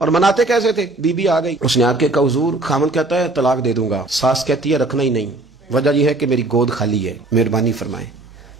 और मनाते कैसे थे? बीबी आ गई। उसने आके कहा हजूर खामन कहता है, तलाक दे दूँगा। सास कहती है, रखना ही नहीं। वजह यह है कि मेरी गोद खाली है। मेहरबानी फरमाए।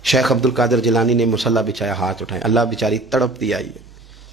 शेख अब्दुल कादिर जिलानी ने मुसल्ला बिछाया हाथ उठाए। अल्लाह बेचारी तड़पती आई है।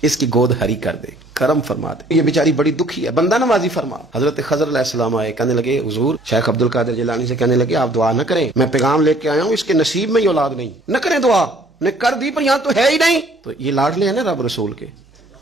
इसकी गोद हरी कर दे। करम फरमा दे। ये बेचारी बड़ी दुखी है। बंदा नमाजी फरमा। हज़रत खजर आए। कहने लगे, हजूर, शेख अब्दुल कादिर जिलानी से कहने लगे, आप दुआ न करें। मैं पैगाम लेके आया हूँ, इसके नसीब में ही औलाद नहीं। न करें दुआ। ने कर दी, पर यहाँ तो है ही नहीं। तो ये लाडले हैं ना रब रसूल के।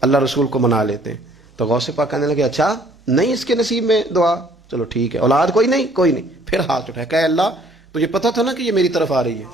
अल्लाह रसूल को मना लेते हैं। तो गौसे पाक कहने लगे अच्छा नहीं इसके नसीब में दुआ। चलो ठीक है, औलाद कोई नहीं कोई नहीं। फिर हाथ उठाए कह, अल्लाह, तुझे पता था ना कि ये मेरी तरफ़ आ रही है?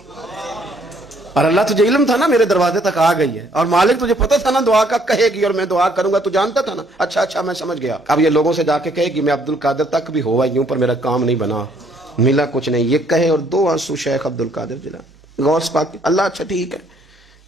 और अल्लाह तुझे इल्म था ना, मेरे दरवाजे तक आ गई है। और मालिक तुझे पता था ना दुआ का, कहेगी, और मैं दुआ करूँगा, तू जानता था ना? अच्छा अच्छा मैं समझ गया। अब ये लोगों से जाके कहेगी, मैं अब्दुल कादिर तक भी हुआ यूँ पर मेरा काम नहीं बना। मिला कुछ नहीं। ये कहे, और दो आँसू शेख अब्दुल कादिर जिला। गौस पाक, अल्लाह अच्छा ठीक है।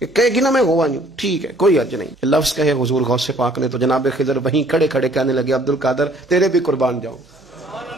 कहेगी ना, मैं हुआ नहीं ठीक है, कोई अर्ज़ नहीं। लफ्ज कहे हजूर गौसे पाक ने तो जनाब खिजर वहीं खड़े खड़े कहने लगे, अब्दुल कादर, तेरे भी कुर्बान जाऊँ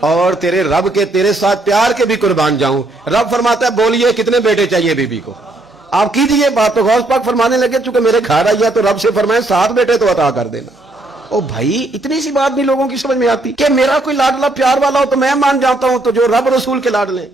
और तेरे रब के, तेरे साथ प्यार के भी कुर्बान जाऊँ। रब फरमाता है, बोलिए, कितने बेटे चाहिए बीबी को? आप कीजिए बात तो गौस पाक फरमाने लगे, चूँकि मेरे घर आइया तो रब से फरमाए, सात बेटे तो अता कर देना। ओ भाई, इतनी सी बात भी लोगों की समझ में आती कि मेरा कोई लाडला, प्यार वाला हो तो मैं मान जाता हूँ तो जो रब रसूल के लाडले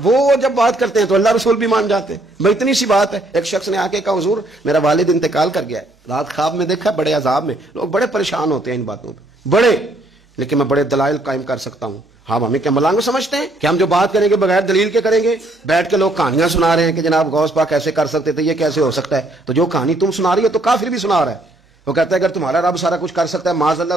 वो जब बात करते हैं तो अल्लाह रसूल भी मान जाते हैं। भाई, इतनी सी बात है। एक शख्स ने आके कहा, हजूर, मेरा वालिद इंतकाल कर गया रात ख्वाब में देखा, बड़े अजाब में। लोग बड़े परेशान होते हैं इन बातों पर बड़े। लेकिन मैं बड़े दलाइल कायम कर सकता हूँ। हम हमें क्या मलांग समझते हैं? कि हम जो बात करेंगे, बगैर दलील के करेंगे? बैठ के लोग कहानियाँ सुना रहे हैं कि जनाब गौस पा कैसे कर सकते थे, ये कैसे हो सकता है? तो जो कहानी तुम सुना रही हो तो काफिर भी सुना रहा है। वो कहता है, अगर तुम्हारा रब सारा कुछ कर सकता है माजल्ला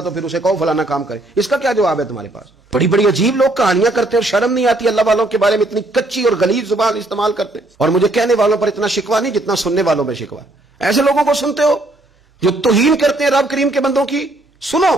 तो फिर उसे कहो, फलाना काम करे। इसका क्या जवाब है तुम्हारे पास? बड़ी बड़ी अजीब लोग कहानियाँ करते हैं और शर्म नहीं आती अल्लाह वालों के बारे में, इतनी कच्ची और गलीज ज़ुबान इस्तेमाल करते हैं। और मुझे कहने वालों पर इतना शिकवा नहीं जितना सुनने वालों में शिकवा। ऐसे लोगों को सुनते हो, जो तोहीन करते हैं रब करीम के बंदों की? सुनो।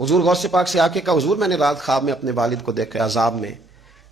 हजूर गौस पाक से आके कहा, हजूर, मैंने रात ख्वाब में अपने वालिद को देखा अजाब में।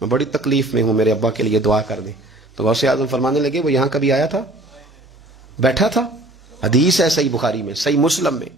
मैं बड़ी तकलीफ़ में हूँ, मेरे अब्बा के लिए दुआ कर दे। तो गौस आज़म फरमाने लगे, वो यहाँ कभी आया था? बैठा था? हदीस है सही बुखारी में, सही मुस्लिम में,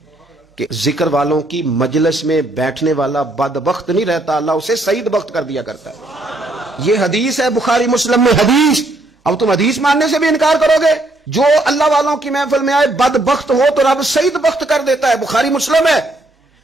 कि ज़िक्र वालों की मजलस में बैठने वाला बदबख्त नहीं रहता, अल्लाह उसे सईद वक्त कर दिया करता है। ये हदीस है बुखारी मुस्लिम में, हदीस। अब तुम हदीस मानने से भी इनकार करोगे, जो अल्लाह वालों की महफिल में आए, बदबख्त हो तो रब सईद वक्त कर देता है, बुखारी मुस्लिम है।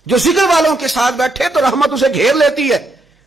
जो ज़िक्र वालों के साथ बैठे तो रहमत उसे घेर लेती है।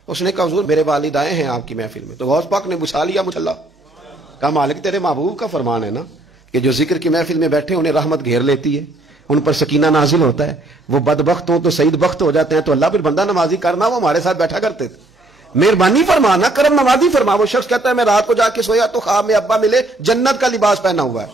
उसने कहा, हजूर, मेरे वालिद आए हैं आपकी महफिल में। तो गौस पाक ने बुछा लिया मुसल्ला कहा, मालिक, तेरे महबूब का फरमान है ना? कि जो ज़िक्र की महफिल में बैठे उन्हें रहमत घेर लेती है। उन पर सकीना नाजिल होता है। वो बदबख्त हो तो सईद बख्त हो जाते हैं तो अल्लाह फिर बंदा नमाजी करना, वो हमारे साथ बैठा करते थे। मेहरबानी फरमाना करम नमाजी फरमा। वो शख्स कहता है, मैं रात को जाके सोया तो खाब में अब्बा मिले, जन्नत का लिबास पहना हुआ है।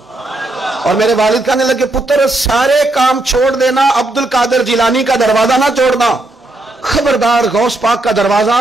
और मेरे वालिद कहने लगे, पुत्र, सारे काम छोड़ देना, अब्दुल कादिर जिलानी का दरवाज़ा ना छोड़ना। खबरदार, गौस पाक का दरवाज़ा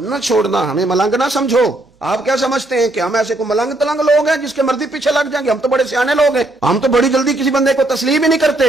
ना छोड़ना। हमें मलंग ना समझो। आप क्या समझते हैं कि हम ऐसे को मलंग तलंग लोग हैं जिसके मर्ज़ी पीछे लग जाएँगे? हम तो बड़े सियाने लोग हैं। हम तो बड़ी जल्दी किसी बंदे को तस्लीम ही नहीं करते।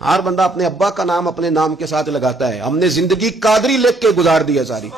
हर बंदा अपने अब्बा का नाम अपने नाम के साथ लगाता है। हमने ज़िंदगी कादरी लिख के गुजार दी है सारी।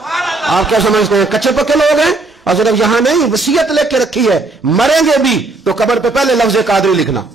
आप क्या समझते हैं? कच्चे पक्के लोग हैं? और सिर्फ़ यहाँ नहीं वसीयत लेके रखी है। मरेंगे भी तो कबर पे पहले लफ्ज कादरी लिखना।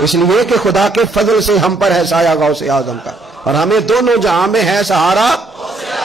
इसलिए कि खुदा के फजल से हम पर है साया गाँव से आज़म का। और हमें दोनों जहाँ में है सहारा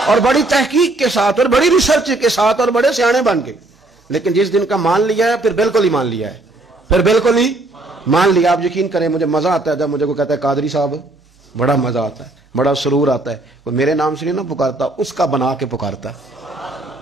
और बड़ी तहकीक के साथ, और बड़ी रिसर्च के साथ, और बड़े सियाणे बन के। लेकिन जिस दिन का मान लिया है, फिर बिल्कुल ही मान लिया है। फिर बिल्कुल ही मान लिया। आप यकीन करें, मुझे मज़ा आता है जब मुझे को कहता है, कादरी साहब, बड़ा मज़ा आता है, बड़ा सुरूर आता है। कोई मेरे नाम से नहीं ना पुकारता, उसका बना के पुकारता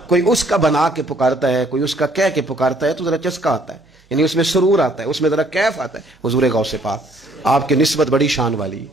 कोई उसका बना के पुकारता है, कोई उसका कह के पुकारता है तो जरा चस्का आता है। यानी उसमें सुरूर आता है, उसमें जरा कैफ आता है। हजूर गौ से पाक, आपकी नस्बत बड़ी शान वाली।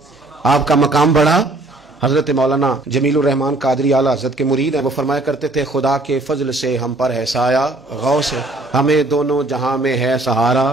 आपका मकाम बड़ा हज़रत मौलाना जमील रहमान कादरी आला हज़रत के मुरीद है। वो फरमाया करते थे, खुदा के फजल से हम पर है साया गौ से हमें दोनों जहाँ में है सहारा।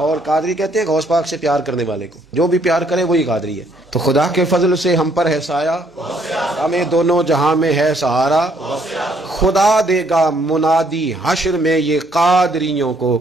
और कादरी कहते हैं, गौस पाक से प्यार करने वाले को। जो भी प्यार करे, वही कादरी है। तो खुदा के फजल से हम पर है साया, हमें दोनों जहाँ में है सहारा। खुदा देगा मुनादी हशर में ये कादरियों को।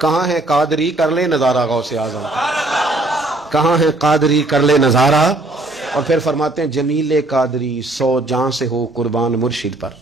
कहा है कादरी? कर ले नज़ारा गौ से आज़म। कहा है कादरी? कर ले नज़ारा। और फिर फरमाते हैं, जमीले कादरी, सौ जान से हो कुर्बान मुर्शिद पर।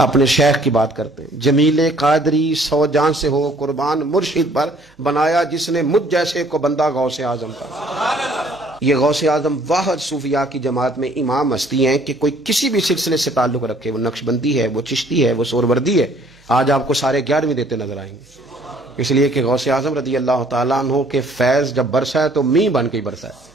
अपने शेख की बात करते हैं। जमील कादरी, सौ जान से हो कुर्बान मुर्शिद पर बनाया जिसने मुझ जैसे को बंदा गौ से आज़म का ये गौ से आज़म वाहद सूफिया की जमात में इमाम हस्ती हैं कि कोई किसी भी सिलसिले से ताल्लुक रखे। वो नक्शबंदी है, वो चिश्ती है, वो सोरवर्दी है। आज आपको सारे ग्यारहवीं देते नज़र आएँगे। इसलिए कि गौ से आज़म रदी अल्लाह तु के फैज जब बरसा है तो मी बन के बरसा है।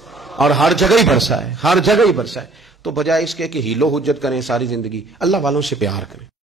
और हर जगह ही बरसा है, हर जगह ही बरसा है। तो बजाय इसके कि हीलो हुज्जत करें सारी ज़िंदगी, अल्लाह वालों से प्यार करें।